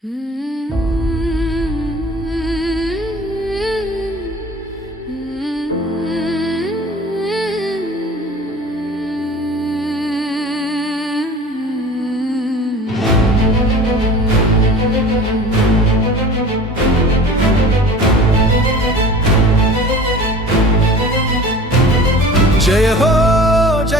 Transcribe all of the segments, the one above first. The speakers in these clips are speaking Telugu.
Hmm.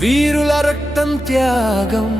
వీరుల రక్తం త్యాగం.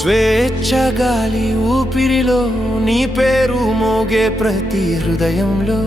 స్వేచ్ఛ గాలి ఊపిరిలో నీ పేరు మోగే ప్రతి హృదయంలో.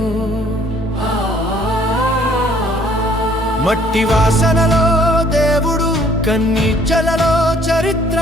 మట్టి వాసనలో దేవుడు కన్నీచలలో చరిత్ర.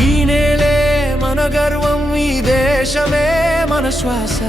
ఈ నేలే మన గర్వం ఈ దేశమే మన శ్వాస.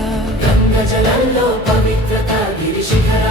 గంగజలంలో పవిత్రత గిరిశిఖర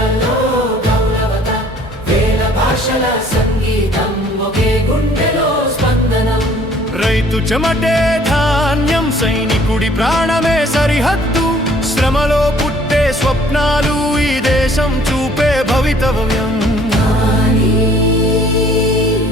రైతు చెమటే ధాన్యం సైనికుడి ప్రాణమే సరిహద్దు. శ్రమలో పుట్టే స్వప్నాలు ఈ దేశం చూపే భవితవ్యం.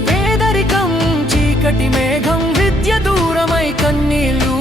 పేదరికం చీకటి మేఘం విద్య దూరమై కన్నీళ్ళు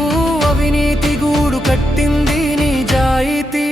అవినీతి గూడు కట్టింది నిజాయితీ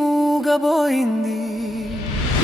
మూగబోయింది.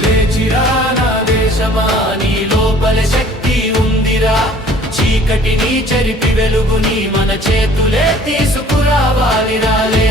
లేచిరా నా దేశమా నీ లోపల శక్తి. చీకటిని చెరిపి వెలుగుని మన చేతులే తీసుకురావాలి రాలే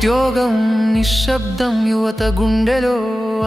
నిరుద్యోగం నిశ్శబ్దం యువత గుండెలో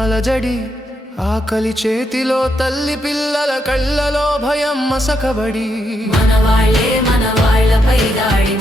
అలజడి ఆకలి చేతిలో తల్లి పిల్లల కళ్ళలో భయం మసకబడి. మన వాళ్ళే మన వాళ్ళపై దాడి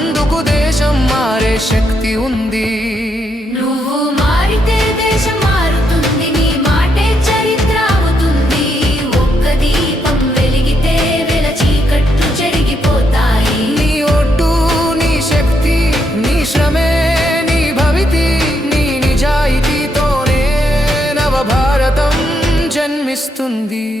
చేస్తుంది.